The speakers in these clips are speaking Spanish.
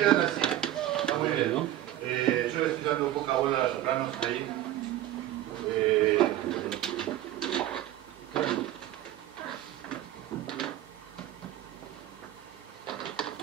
Está muy bien, eh, yo le estoy dando poca bola a las sopranos ahí. Eh,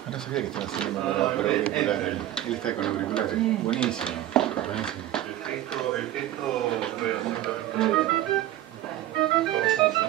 no sabía que estaba haciendo ah, no, pero él, está con auriculares. Buenísimo. Buenísimo. El gesto, el gesto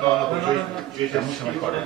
No, no, pero yo, mucho mejor, ¿eh?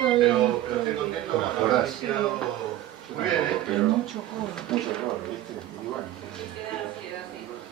pero, pero siento que no, muy bien, ¿eh? Hay mucho color. Mucho error, ¿viste? Y bueno,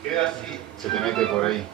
Queda así. se te mete por ahí.